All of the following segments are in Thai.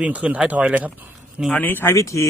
วิ่งขึ้นท้ายทอยเลยครับ นี่อันนี้ใช้วิธี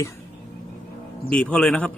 บีบเขาเลยนะครับ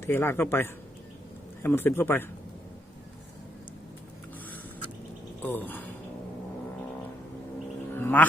เทราดเข้าไป ให้มันซึมเข้าไป โอ้มา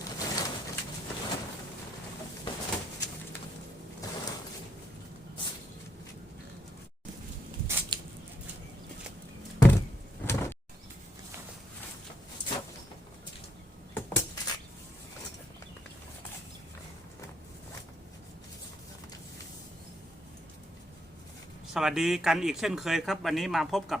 สวัสดีกันอีกเช่นเคยครับ วันนี้มาพบกับ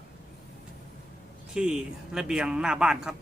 ที่ระเบียงหน้าบ้านครับ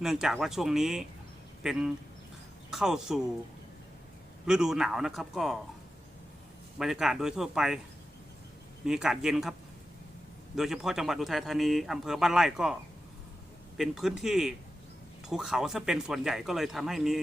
เนื่องจากว่าช่วงนี้เป็นเข้าสู่ฤดูหนาวนะครับ ก็บรรยากาศโดยทั่วไป มีอากาศเย็นครับ โดยเฉพาะจังหวัดอุทัยธานีอำเภอบ้านไร่ก็เป็นพื้นที่ภูเขาซะเป็นส่วนใหญ่ก็เลยทำให้มี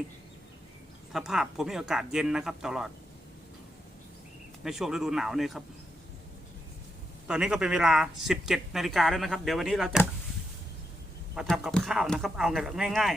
สภาพภูมิอากาศเย็นนะครับ ตลอด ในช่วงฤดูหนาวเนี่ยครับ ตอนนี้ก็เป็นเวลา 17นาฬิกาแล้วนะครับ เดี๋ยววันนี้เราจะมาทำกับข้าวนะครับ เอาไงแบบง่าย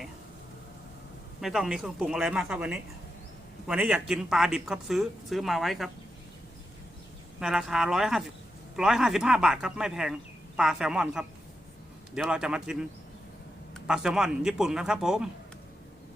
ๆ ไม่ต้องมีเครื่องปรุงอะไรมากครับ วันนี้ วันนี้อยากกินปลาดิบครับซื้อซื้อมาไว้ครับ ในราคา150 155บาทครับไม่แพงปลาแซลมอนครับ เดี๋ยวเราจะมากินปลาแซลมอนญี่ปุ่นกันครับ ผม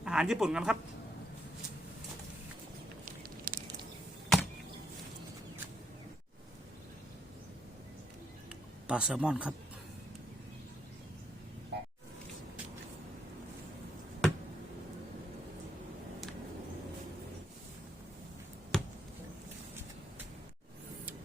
อาหารญี่ปุ่นกันครับ ปลาแซลมอนครับ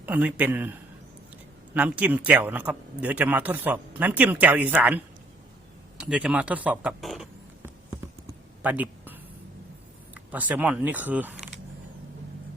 อันนี้เป็นน้ำจิ้มแจ่วนะครับ เดี๋ยวจะมาทดสอบ น้ำจิ้มแจ่วอีสาน เดี๋ยวจะมาทดสอบกับปลาดิบปลาแซลมอนนี่คือ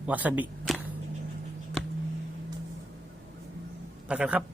วาซาบิไปกันครับ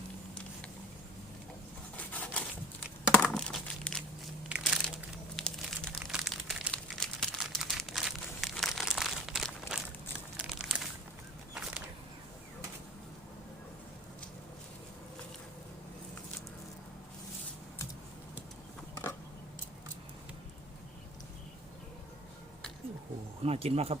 น่ากินมากครับ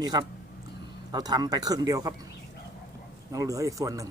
นี่ครับ เราทำไปครึ่งเดียวครับยังเหลืออีกส่วนหนึ่ง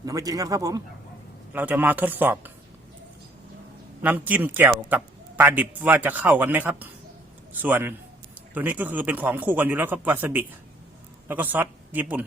เดี๋ยวมากินกันครับผม เราจะมาทดสอบ น้ำจิ้มแจ่วกับปลาดิบว่าจะเข้ากันไหมครับ ส่วนตัวนี้ก็คือเป็นของคู่กันอยู่แล้วครับวาซาบิ แล้วก็ซอสญี่ปุ่น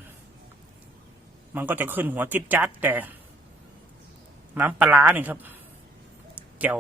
มันก็จะขึ้นหัวจิ๊ดจ๊าดแต่ น้ำปลาร้านี่ยครับ แจ่ว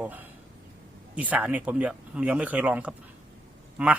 อีสานเนี่ยผมยังยังไม่เคยลองครับ มา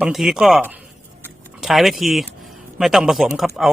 บางทีก็ใช้วิธีไม่ต้องผสมครับ เอา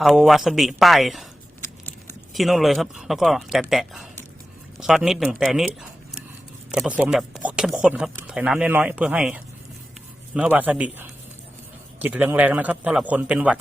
เอาวาซาบิป้ายที่นู่นเลยครับ แล้วก็แตะแตะซอสนิดหนึ่งแต่นี้จะผสมแบบเข้มข้นครับ ใส่น้ำน้อยๆเพื่อให้เนื้อวาซาบิกลิดแรงๆนะครับสำหรับคนเป็นหวัด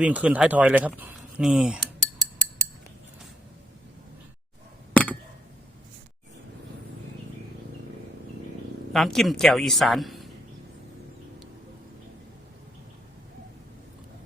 วิ่งขึ้นท้ายทอยเลยครับ นี่ น้ำจิ้มแจ่วอีสาน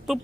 ปุ๊บ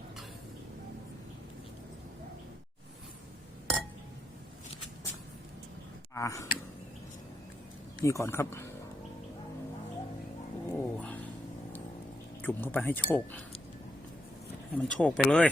อ่านี่ก่อนครับ โอ้จุ่มเข้าไปให้โชค ให้มันโชคไปเลย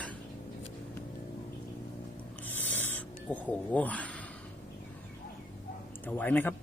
โอ้โห จะไหวไหมครับ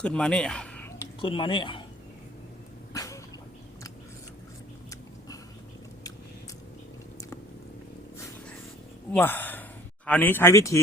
ขึ้นมานี่ ขึ้นมานี่ว้าคราวนี้ใช้วิธี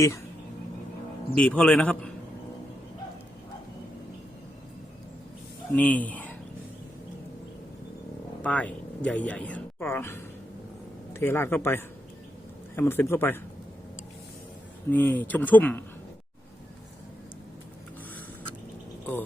บีบเขาเลยนะครับ นี่ ป้ายใหญ่ๆ ก็เทราดเข้าไป ให้มันซึมเข้าไป นี่ชุ่มๆ โอ้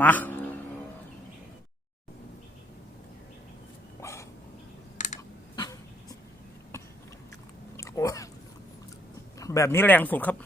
มา โอ้แบบนี้แรงสุดครับ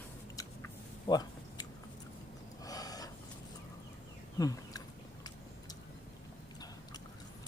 ว้า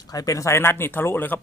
ใครเป็นไซนัสนี่ทะลุเลยครับ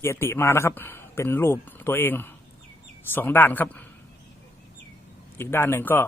เยติมานะครับ เป็นรูปตัวเองสองด้านครับ อีกด้านหนึ่งก็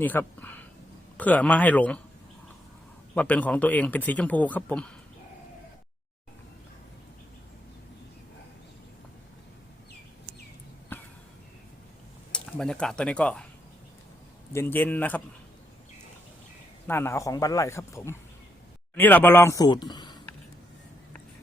นี่ครับ เพื่อไม่ให้หลง ว่าเป็นของตัวเองเป็นสีชมพูครับผม บรรยากาศตอนนี้ก็ เย็นๆนะครับ หน้าหนาวของบ้านไร่ครับผมอันนี้เรามาลองสูตร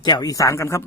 แจ่วอีสานกันครับ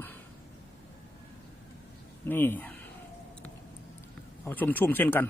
นี่ เอาชุ่มๆเช่นกัน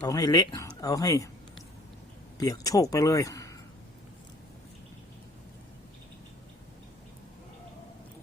เอาให้เละ เอาให้เปียกโชกไปเลย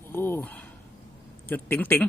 โอ้หยดติ๋งติ๋ง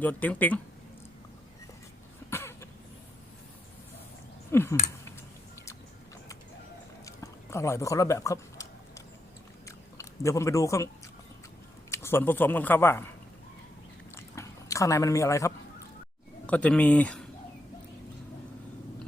หยดติ๋งติ๋งอร่อยเป็นคนละแบบครับ เดี๋ยวผมไปดูข้าง ส่วนผสมกันครับว่า ข้างในมันมีอะไรครับ ก็จะมี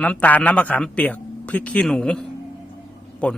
น้ำตาลน้ำมะขามเปียกพริกขี้หนูป่น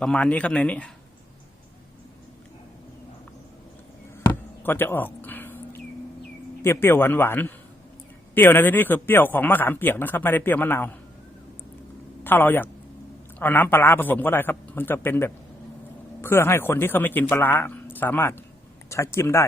ประมาณนี้ครับในนี้ ก็จะออก เปรี้ยวๆหวานๆเปรี้ยวในที่นี้คือเปรี้ยวของมะขามเปียกนะครับ ไม่ได้เปรี้ยวมะนาว ถ้าเราอยากเอาน้ำปลาผสมก็ได้ครับ มันจะเป็นแบบ พื่อให้คนที่เขาไม่กินปลาร้าสามารถใช้จิ้มได้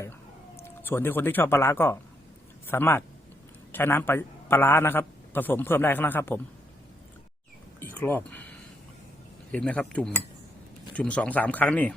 ส่วนที่คนที่ชอบปลาก็สามารถใช้น้ำปลาปลาร้านะครับ ผสมเพิ่มได้นะครับ ผม อีกรอบ เห็นไหมครับ จุ่ม จุ่มสองสามครั้งนี่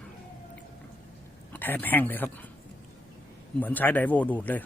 แทบแห้งเลยครับ เหมือนใช้ไดโวดูดเลย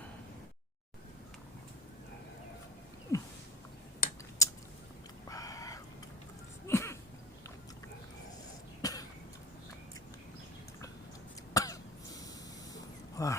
ว้า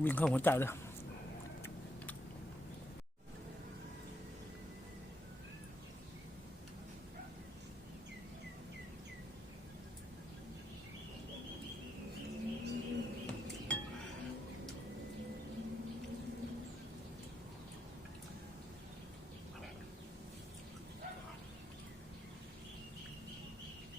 วิ่ง เข้าหัวใจเลย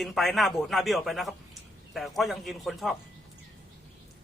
กินไปหน้าโบดหน้าเบี้ยวไปนะครับ แต่ก็ยังกินคนชอบ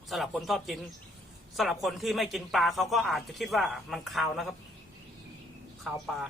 สำหรับคนชอบกินสำหรับคนที่ไม่กินปลาเขาก็อาจจะคิดว่ามันคาวนะครับคาวปลา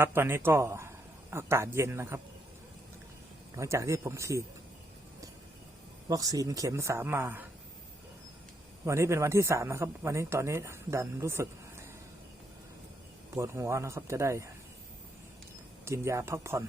ครับตอนนี้ก็อากาศเย็นนะครับ หลังจากที่ผมฉีดวัคซีนเข็มสามมา วันนี้เป็นวันที่สามนะครับ วันนี้ตอนนี้ดันรู้สึก ปวดหัวนะครับ จะได้ กินยาพักผ่อน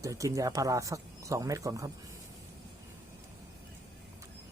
เดี๋ยวกินยาพาราสักสองเม็ดก่อนครับ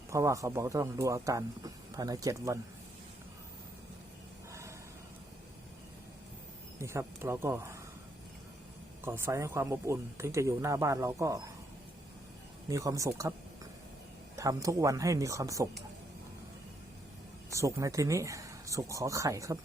เพราะว่าเขาบอกต้องดูอาการภายในเจ็ดวัน นี่ครับ เราก็ก่อไฟให้ความอบอุ่น ถึงจะอยู่หน้าบ้านเราก็มีความสุขครับทำทุกวันให้มีความสุข สุขในที่นี้ สุขขอไข่ครับ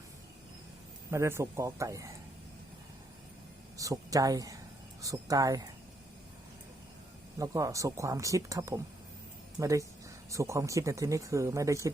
ไม่ได้สุขกอไก่ สุขใจ สุขกาย แล้วก็สุขความคิดครับผม ไม่ได้สุขความคิดในที่นี้คือไม่ได้คิด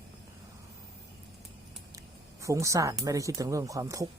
ฟุ้งซ่านไม่ได้คิดถึงเรื่องความทุกข์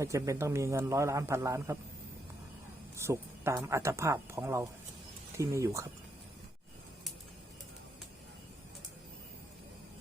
ไม่จำเป็นต้องมีเงินร้อยล้านพันล้านครับ สุขตามอัตภาพของเราที่มีอยู่ครับ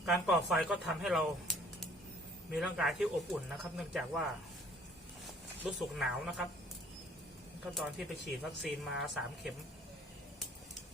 การก่อไฟก็ทำให้เรามีร่างกายที่อบอุ่นนะครับ เนื่องจากว่ารู้สึกหนาวนะครับก็ตอนที่ไปฉีดวัคซีนมาสามเข็ม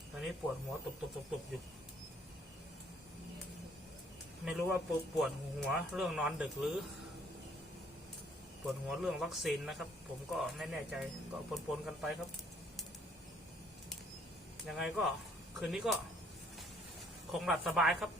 ตอนนี้ปวดหัวตุบตุบตุบตุบอยู่ ไม่รู้ว่าปวดหัวเรื่องนอนดึกหรือ วดหัวเรื่องวัคซีนนะครับ ผมก็ไม่แน่ใจก็ปนๆกันไปครับ ยังไงก็คืนนี้ก็คงหลับสบายครับ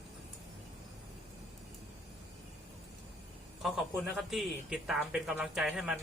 ขอขอบคุณนะครับที่ติดตามเป็นกำลังใจให้มัน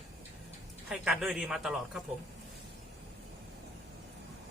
ให้การด้วยดีมาตลอดครับผม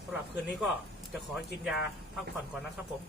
สำหรับคืนนี้ก็จะขอกินยาพักผ่อนก่อนนะครับผม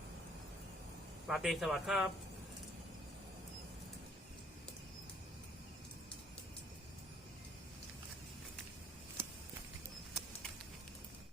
ลาตรีสวัสดีครับ